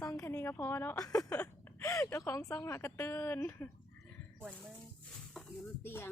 ซ่องแค่นี้ก็พอเนาะเจ้าของซ่องหากระตื่นปวดมึงอยู่บนเตียง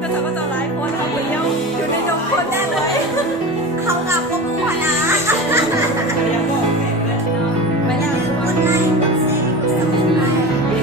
ก็ถือว่าจะไลฟ์โพสเขาคนเดียวอยู่ในดงคนแน่เลยเขากับพวกหัวนะไปแล้วคนไหนคนเซ็งสมัยนี้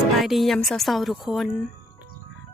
สบายดียำเศร้าๆทุกคน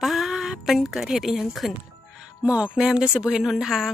ป้าเป็นเกิดเหตุอีหยังขึ้น หมอกแนมจะสิบเห็นหนทาง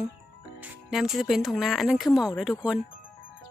แนมจะสิเป็นทงนาอันนั้นคือหมอกเลยทุกคน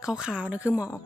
ขาวๆนะคือหมอก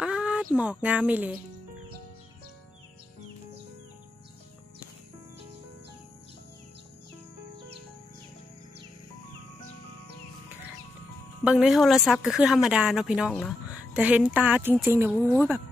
ป้าดหมอกงามไม่เลย เบิ่งในโทรศัพท์ก็คือธรรมดาเนาะพี่น้องเนาะแต่เห็นตาจริงๆเนี่ยโอ้ยแบบ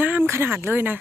งามขนาดเลยนะ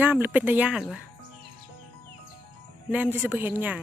งามหรือเป็นตาย่านวะแนมจะไปเห็นอย่าง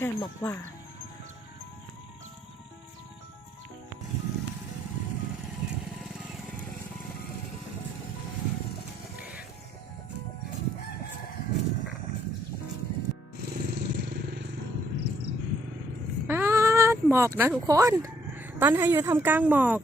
แทนหมอกว่าอาดหมอกนะทุกคน ตอนให้อยู่ทำกลางหมอก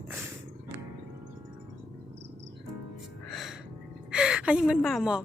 ให้ยังเป็นบ่าหมอก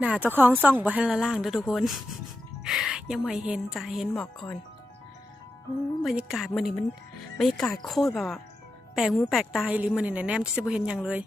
หนาเจ้าของส่องไปทันละล่างเด้อทุกคน ยังไม่เห็นจ่าเห็นหมอกก่อนโอ้บรรยากาศมันนี่มันบรรยากาศโคตรแบบแปลกหูแปลกตาอีหรือมันนี่แนมที่จะบ่เห็นอย่างเลย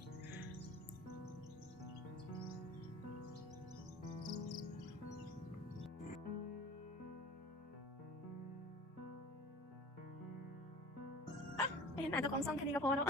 เห็นอาจจะของซ่องแค่นี้ก็พอเนาะ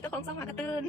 เจ้าของซ่องหากระตื่น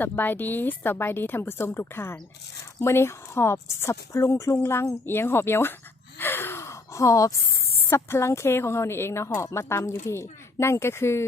สบายดีสบายดีท่านผู้ชมทุกท่านเมื่อนี้หอบสับพลุงคลุงลังเอียงหอบเอียงวะหอบสับพลังเคของเรานี่เองนะหอบมาตำอยู่พี่ นั่นก็คือ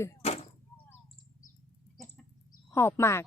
หอบหมาก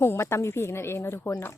หุงมาตำอยู่พี่นั่นเองนะทุกคนเนาะ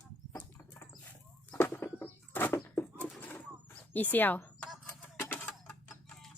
อีเซียว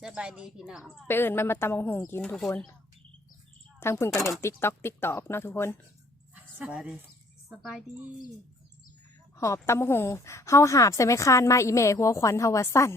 สบายดีพี่น้องไปเอิ่นมันมาตำมังหุงกินทุกคนทั้งพึ่งกระเหลี่ยมติ๊กตอกติ๊กตอกเนาะทุกคน สบายดีสบายดี หอบตำบักหงเฮาหาบใส่ไม้คานมาอีเมหัวควันเฮาว่าสั่น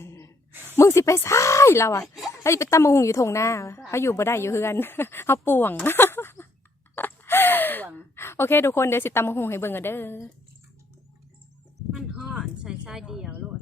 มึงสิไปซ้ายเราอะแล้วไปตำบักหงอยู่ทงหน้าวะเขาอยู่บ่ได้อยู่เฮือนเฮาป่วง ห่วงโอเค ทุกคนเดี๋ยวสิตำบักหงให้เบิ่งกันเด้อมันห่อนใส่ชายเดียวโลด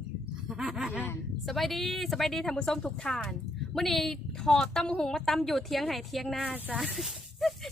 สบายดีสบายดีท่านผู้ชมทุกท่านมื้อนี้หอบตำบักหงมาตำอยู่เทียงไห่เทียงหน้าจ้ะ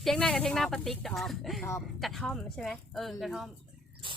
เทียงหน้ากับเทียงหน้าปะติ๊กดทออกมทอมกระท่อมใช่ไหมเออกระท่อม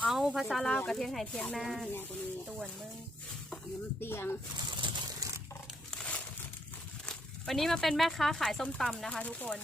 เอาภาษาลาวกับเทียงไห่เทียงหน้าเนี่ยคนนี้ตวนมึงอยู่บนเตียง วันนี้มาเป็นแม่ค้าขายส้มตำนะคะ ทุกคน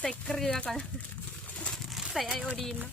ใส่เกลือก่อน ใส่ไอโอดีนเนอะ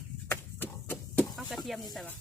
เอากระเทียมอยู่ใส่ปะ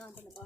นอนไปแล้วบ่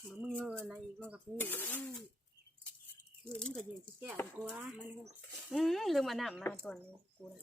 เหมือนมึงเงยอะไรอีกมันกับนี่อืมอืมมึงก็ยืน สิแก้วกว่ามันอืมลืมมาหนำมาตัวนี้กูนะ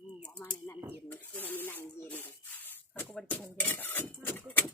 อืมบอกมาในน้ำเย็นคือมันมีน้ำเย็นเลยเขาก็บริกินน้ำเย็นกับ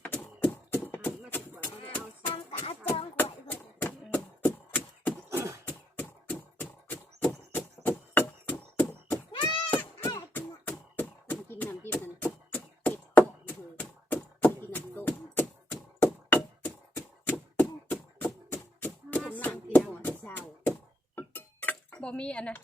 มีอันนะ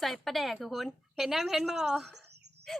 ใส่ปลาแดกทุกคน เห็นแนมเห็นบ่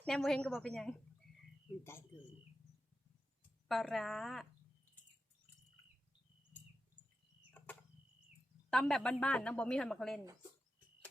แนมบ่เห็นก็บอกเป็นหยังมันใจเกินปลาร้าตำแบบบ้านๆนะบ่มีคนมักเล่น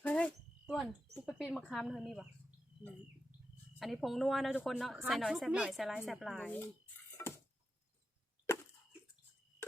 เฮ้ยต้วนทุกไปปีนมะขามเธอมีปะอืมอันนี้ผงนัวนะทุกคนเนาะ ใส่หน่อยแซ่บหน่อยใส่หลายแซ่บหลาย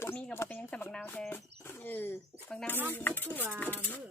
บ่ มีกับบ่เป็นหยังใส่บักนาวแทนเออบักนาวน้มีำคือว่ามือ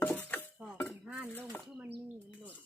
ปอกห้านลงคือมันมีมันหลุด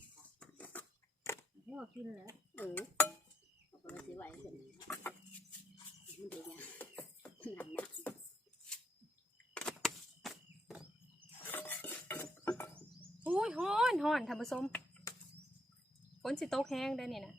หัวกินแล้วเออเอาไปสิไหวเสร็จมันเป็นยังหนักนะอุ้ยฮ้อนฮ้อนท่านผู้ชมฝนสิตกแห้งได้นี่นะ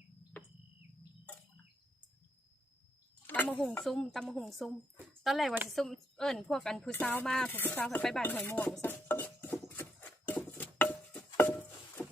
ตำมะหุงซุ่มตำมะหุงซุ่ม ตอนแรกว่าจะซุ่มเอิญพวกอันผู้สาวมาผู้สาวเขาไปบ้านหอยม่วงซะ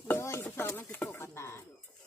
เอ้ยผู้ชมมันจะโกกตา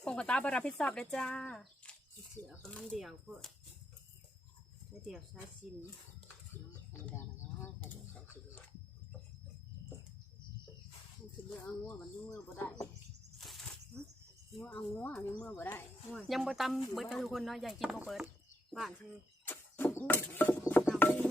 คงกระตาบรับผิดชอบเด้อจ้าเสือก็มันเดียวเพื่อเดียวซาชินธรรมดานะใส่เดียวซาชินมันจะเมื่อเอางัวมันเมื่อบ่ได้เมื่อเอางัวมันเมื่อบ่ได้ยังบ่ตำเบิดนะทุกคนเนาะอยากกินบ่เบิดบ้านเธอ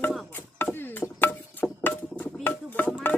นัวบ่อืมพี่คือบ่มา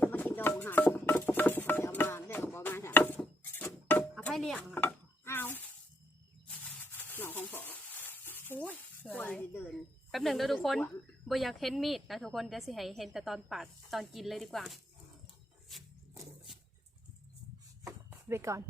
จะมากินดองหันเดี๋ยวมาได้ก็บ่มาจ้ะเอาไผเลี้ยงหันเอาหนองของพ่อโอ้ยเหนื่กล้วยอยเดินแป๊บหนึ่งเด้อทุกคนบ่อยากเห็นมีดนะทุกคนเดี๋ยวสิให้เห็นแต่ตอนปาดตอนกินเลยดีกว่าไปก่อน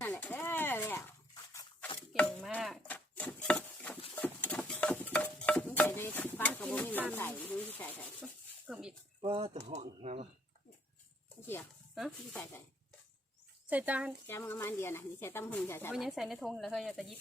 นั่นแหละเออแล้วเก่งมาก ป้ากับบ่มีน้ำใส่ดูที่ใส่ใส่เพิ่มอีกว่าจะห่อนนะวะเสียฮะที่ใส่ใส่ใส่จานแจ้มันประมาณเดียวนะนี่ใส่ตั้มหุงใส่ใส่วันนี้ใส่ในทงแล้วเฮ้ยจะยิบ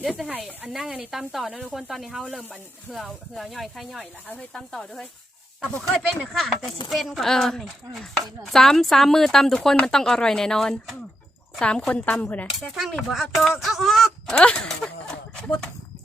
เดี๋ยวจะให้อันนั่งอันนี้ตำต่อนะทุกคนตอนนี้เฮาเริ่มอันเหือเหือย่อยไข่ย่อยแล้วเฮ้ยตำต่อด้วยอะบ่เคยเป็นไหมค่ะแต่สิเป็นก่อนตอนนี้สามสามมือตำทุกคนมันต้องอร่อยแน่นอนสามคนตำพุ่นนะแต่ข้างนี้บ่เอาจอกเอาออก บท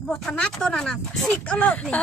บทนัดตัวนั้นน่ะสิกเอาเลยนี่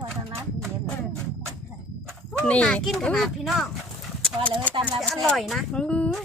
บทนัดเย็นนี่น่ากินขนาดพี่น้องพอเลยตามจะลาอร่อยนะอื้อ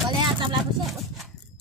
พอแล้วตามลาผู้เชี่ยว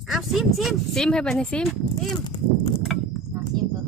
เอาซิมซิมซิมให้เป็นซิมซิมชิมตัว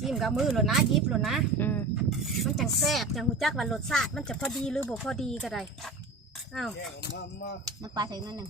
ซิมกับมือหลดนะหยิบหลดนะ อืมมันจังแซ่บจังหูจักว่ารสชาติมันจะพอดีหรือบ่พอดีก็ได้อ้าวแกงมามาน้ำปลาใส่เงินหนึ่ง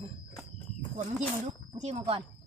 ขวดมึงชิมมึงดูมึงชิมมาก่อนอืม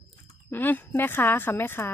แม่ค้าค่ะแม่ค้า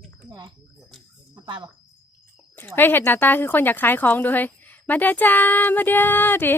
นี่อะไรน้ำปลาบอกเฮ้ยเห็ดหน้าตาคือคนอยากขายของด้วยเฮ้ยมาเด้อจ้ามาเด้อดิ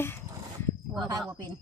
หัวปลาหัวเป็น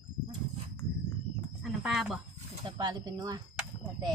อันน้ำปลาบ่น้ำปลาหรือเป็นนัวแล้วแต่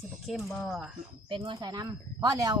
สิบ่เข้มบ่เป็นนัวใส่น้ำพอแล้ว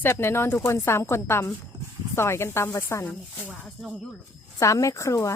แซ่บแน่นอนทุกคนสามคนตำซอยกันตำวัสันทำให้ครัวเอาลงยุ่นสามแม่ครัว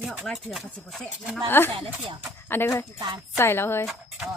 เนี่ยลายเถื่อภาษีบ่แซ่บแล้วน้ำปลาเนาะใส่แล้วเสี่ยวอันนี้เฮ้ยน้ำตาลใส่แล้วเฮ้ยอ๋อ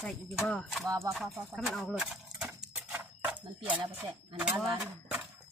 ใส่อีกอยู่บ่บอบอพอพอพอถ้ามันออกรสมันเปรี้ยวแล้วปะเจ๊อันนี้หวาน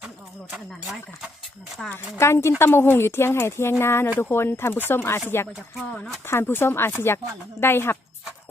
มันออกรสอันนั้นไว้กะน้ำตาลเลยการกินตำมะฮุงอยู่เที่ยงไห่เที่ยงนาเนอะทุกคนท่านผู้ชมอาจจะอยากบ่จากพ่อเนาะทานผู้ชมอาจจะอยากได้หับ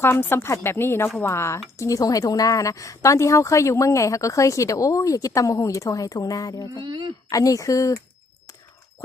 ความสัมผัสแบบนี้เนาะเพราะว่ากินอยู่ทงไห่ทงหน้านะตอนที่เขาเคยอยู่เมืองไงเขาก็เคยคิดว่าโอ้ยอยากกินตำมะฮุงอยู่ทงไห่ทงหน้าเดียวกันอันนี้คือ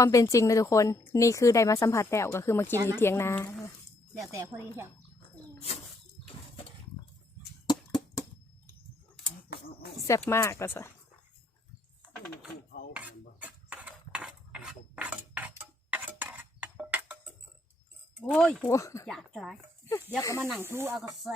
ความเป็นจริงนะทุกคน นี่คือได้มาสัมผัสแล้วก็คือมากินอยู่เทียงนาเดี๋ยวแต่พอดีเสี่ยวแซ่บมากแล้วสิโอ้ยโอ้อยากตายเดี๋ยวก็มานั่งทูเอาก็แส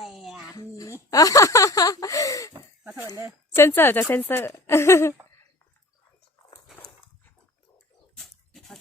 บนี้ขอโทษเลยเซนเซอร์จะเซนเซอร์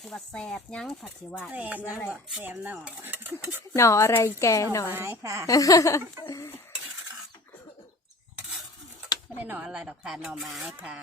ผักชีว่าแสบยังผักชีว่าแซ่บนั่นแหละแซ่บเนาะหน่ออะไรแกหหน่น่ออไม้ค่ะไม่ได้หน่ออะไรดอกค่ะหน่อไม้ค่ะ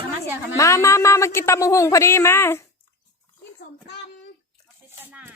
เอามาเชียร์ค่ะมามามามากินตำมะฮุงพอดีมากินสมตเ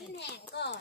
กินแห้งก่อน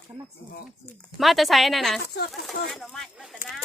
มาจะใช้นั่นนะสดสดหน่อไม้มาแต่หน้า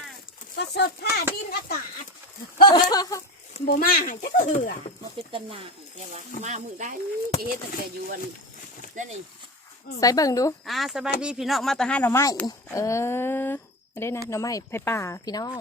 ก็สดผ้าดินอากาศบ่มาใหายจักเถื่อมาเป็นตะนายแกว่ามามือได้แกเฮ็ดตั้งแต่อยู่วันนั่นนี่ใส่เบิ่งดู อ่าสบายดีพี่น้องมาตะหาหน่อไม้เอออันนี้นะหน้ำไม้ไผ่ป่าพี่น้อง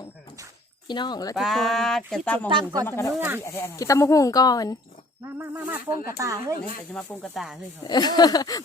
พี่น้องแล้วทุกปาคนดกันตามมาหุงจะมากระดกกระดิ่อะไรอันกินตำมะฮุงก่อน มามามามาโป้งกระตาเฮ้ยนี้จะมาปรุงกระตาเฮ้ยเขา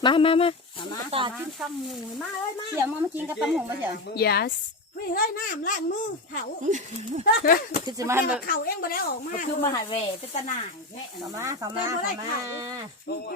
มามามาเอามากระตากินคำหมูมาเอ้ยมาเสี่ยวมามากินกับตำหงมาเสี่ยว yes เฮ้ยเฮ้ยน้ำล้างมือเถาคือจะมามาให้ให้เขาเองบ่ได้ออกมาคือมาหายเวเป็นตะนายแค่เอามาเขามาเขามา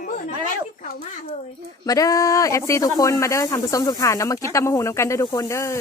มือนะแม่ทิพเขามาเฮ้ยมาเด้อ FC ทุกคนมาเด้อทำผู้ชมทุกฐานเนาะมากินตำมะฮุงน้ำกันเด้อทุกคนเด้อ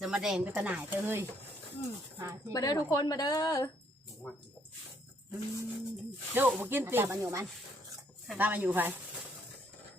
จะมาแดงเป็นตะนายเฮ้ยมาเด้อทุกคนมาเด้อ โจ้มากินตีตามมาอยู่มันตามมาอยู่ใคร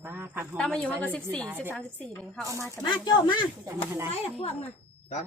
บ้าผักหอมตามมาอยู่มันก็สิบสี่สิบสามสิบสี่หนึ่งเขาเอามาจากมาโจ้มาจะมาอะไรไปละพวกมาจัก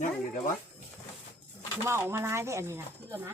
ยังอยู่แต่ว่าคือมาออกมาลายได้อันนี้นะนี่ก็นะ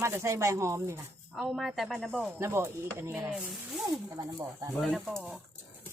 มาแต่ใส่ใบหอมนี่นะเอามาแต่บานนาโบน้ำบ่ออีกอันนี้แมอะไรนแต่บ้านน้ำบ่อตามเบิ่งนาโบ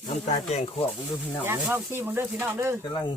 น้ำตาแจงขวบดูพี่น้องอยากเลยเข้าซีมึงเด้อพี่น้องเด้อกำลัง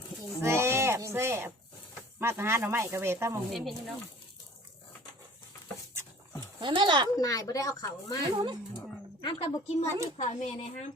แซ่บแซ่บมาตรฐานหน่อไม้กระเวต้ามงเป็นพี่น้อง เห็นไหมล่ะนายบ่ได้เอาเขามาห้ามกันบ่กินเมื่อที่ขายแม่ในห้าม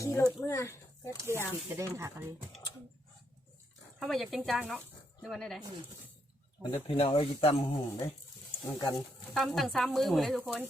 ขี่รถเมื่อแป๊บเดียว จะเด้งผักอะไรเขามาอยากจริงจังเนาะในวันไหนไหนมันจะพี่น้องเอากินตำหูเด้มันกันตำตั้งซ้ำมือหมดเลยทุกคน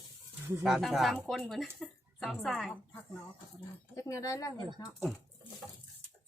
สามตั้งชาซ้ำคนเหมือนซ้ำสายพักเนาะจักแนวได้แล้วเห็นเนาะ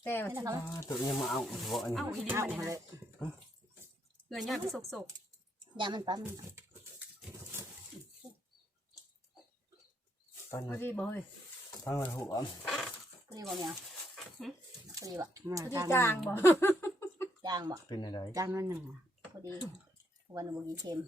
แต่ว่าสิอ่าตัวนี้มาเอาเฉพาะอันนี้เอาอีลิมเอามาเนี่ยเลยเงินยอดไปสกสกยามันปั๊มตอนพอนี้ดีบ่เฮ้ยทั้งละหัวพอดีบ่เนี่ยพอดีบ่ที่จางบ่จางบ่เป็นอะไรจางนั่นหนึ่งพอดีวันบ่กี่เค็ม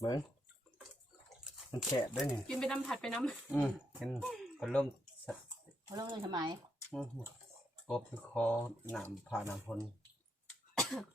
เบิ้งมันแฉะได้นี่กินไปน้ำผัดไปน้อืมเป็นพัดลมสัตว์เขาเริ่มเลยทำไมอื้อหือ กบคือคอหนามผ่าหนามพล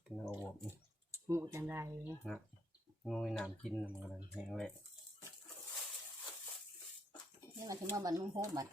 กินเอาบวบหูจังไดงูหนามกินมันกำลังแห้งเลยนี่มันถึงว่ามันมุ่งโฮมมัน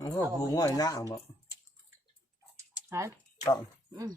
มันก็หูง่อยหน้าบ่ใช่ต้องอืม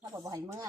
ถ้าบอกบ่ให้เมื่อ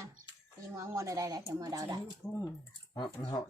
ตีมืองอนใดๆแล้วแค่เมื่อดาวได้พุ่งอะมันเหาะ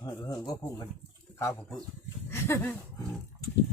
เฮ้ยเฮ้ยก็พุ่งกันข้าวผมพึ่ง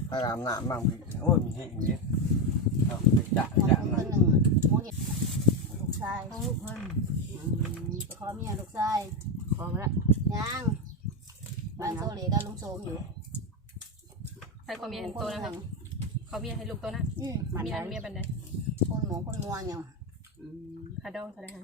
ถ้าอาบน้ำบ้างพี่โอ้ยมีแห้งอย่างนี้เอาไปจะคนจะคมันนหนึ่งมูเห็ดลูกชายลูกเพิ่นไปขอเมียลูกชายขอมาละยังบ้านโซเลก็ลุงโซมอยู่ำให้ความเมียเห็นตัวนะครับเขาเมียให้ลูกตัวนะอืมมันมีได้นั้นเมียบันไดคนหมูคนมัวเนี่ยคาดองเท่าไหร่ฮะ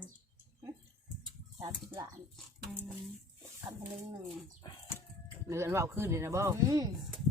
สามสิบล้านอืมคำพนึงหนึ่งเรือนเบาขึ้นเลยนะบ่อืม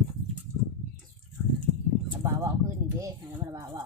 ระ บาว่าขึ้นนี่เด้แล้วมันระบาว่า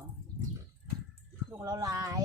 ลุงเราลาย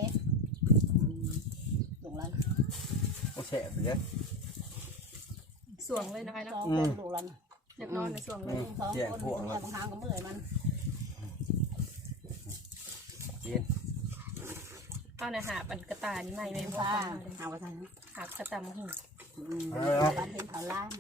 ลุงเราก็แฉะไปเลยสวงเลยนะไอ้สเนาะองคนลุงเราอยากนอนในสวงเลยสองคนเนี่ยบางครั้งก็เมื่อยมันกินเอาในะหาปันกระตายนี่ไม่ไม่พอฟ้าเลยเอากระทันหากกระตำหูบ้านเป็นเขาล้าน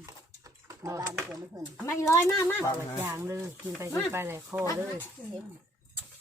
เขาล้านเกิดไม่ถึงไม่ร้อยมากมากฟังว่านะจางเลยกินไปกินไปเลยคอเลย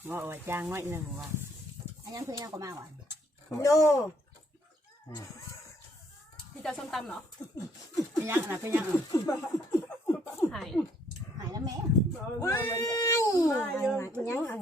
ว่าว่าจางน้อยหนึ่งว่ะอันยังคือยังก็มาหวานโนพี่จะส้มตำเหรอเป็นยังนะเป็นยังหายหายแล้วแม่ว้ายยังอัน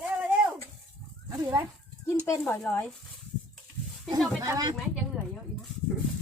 เร็วเร็วเอาถือไปกินเป็นบ่อยร้อย พี่จะเอาไปตำอีกไหมยังเหลือเยอะอีกนะ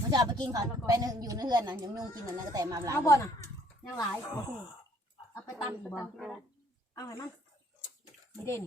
มันจะเอาไปกินก่อนไปอยู่ในเฮือนนะยังนุ่งกินอันนั้นก็แต่มาหลายเอาบ่น่ะยังหลายเอาไปตำไปตำเอาให้มันไม่เด่น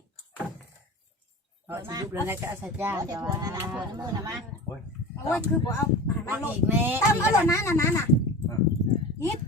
เพราะชีวิตแล้วก็อาศัยจางแต่แต่ถั่วว่านะนะถั่วน้ำมือนะมาโอ้ยคือบ่เอาให้มัมานลงอีกแน่ตำเอาโลดนะน่ะนะน่ะ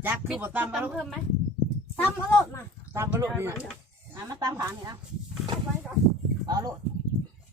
จักคือบ่ตามมาลูกตำเพิ่มไหมตำเอาโลดมาตามมาลูกนี่นะอะมาตามขานี่นะเอาลูก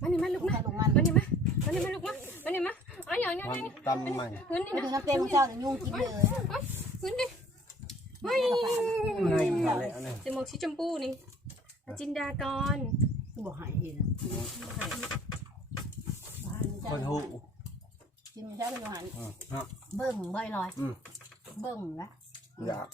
มานี่มาลูกมาให้ลูกมันมานี่มามาันนี้มาลูกมาอันนี้มาอันนี้อันนี้อันนี้ตำใหม่ขึ้นนี่นะถ้เต็มเจ้าเดี๋ยวยุ่งกินเลยพื้นดิเฮ้ยจมูกชิชมพูนี่จินดากรบอกหายเองคนหูจินมันใช้เป็นอาหารเบิ่งใบลอยเบิ่งนะอยาก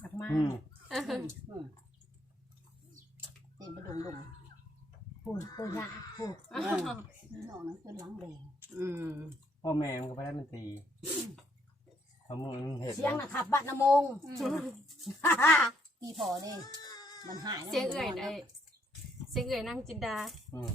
อยากมากอะเต็มไปดุงดุ พูดตัวยาพูดน้องนั้นขึ้นหลังแดงอืมพ่อแม่มันก็ไปได้มันตีเพราะมึงเห็นเสียงนะครับบัตรนโมงพี่พอเด้มันหายเสียงเอื่อยได้เสียงเอื่อยนั่งจินดาอืม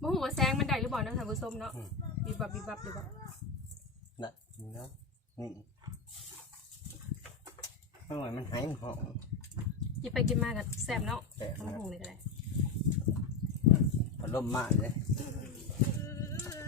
บ่ฮู้ว่าแซงมันได้หรือบ่เนาะท่านผู้ชมเนาะอืมบิบบับบิบบับบิบบับน่ะนี่เนาะนี่เมื่อไหร่มันหายหอม กินไปกินมาก็แซ่บเนาะแต่ทำหุงเลยก็ได้พัดลมมากเลย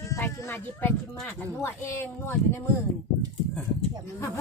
กินไปกินมาหยิบไปกินมากันนัวเองนัวอยู่ในมือนี่เทียบมันเนาะ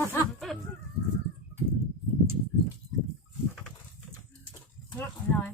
อร่อย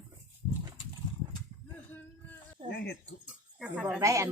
บอกได้อัน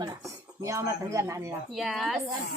มีเอามาเตือนอันนี้ละยา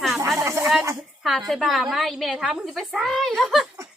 หาผ้าแต่เพื่อนหาใส่บ่ามาอีแม่ถามมึงสิไปใส่แล้ว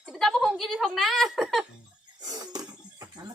สิไปตำบักหุงกินที่ทงหน้า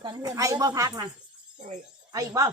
น้ำมันตอนเพื่อนไอ้บ่พักนะไอ้อีกบ่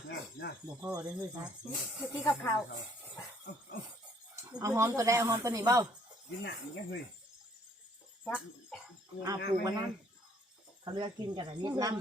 บ่พอได้เลยครับที่กับข้าวเอาหอมตัวใดเอาหอมตัวนี้เบ้าเอาปลูกไว้น้ำเขาเลือกกินกันอันนี้น้ำ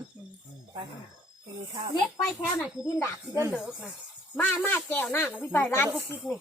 เล็กไปแถวน่ะคือที่ดักที่เดินเลิกนะมามาแก้วหน้าน่ะพี่ไปร้านกุ๊กกิ๊กนี่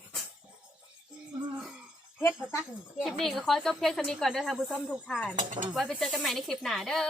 เพชรพระตักนี่คแก้ลิวปนี้ก็ขอจบเพียงเท่านี้ก่อนเด้อท่านผู้ชมทุกท่าน ไว้ไปเจอกันใหม่ในคลิปหน้าเด้อ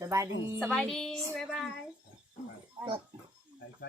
สบายดี สบายดี บ๊ายบา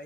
ย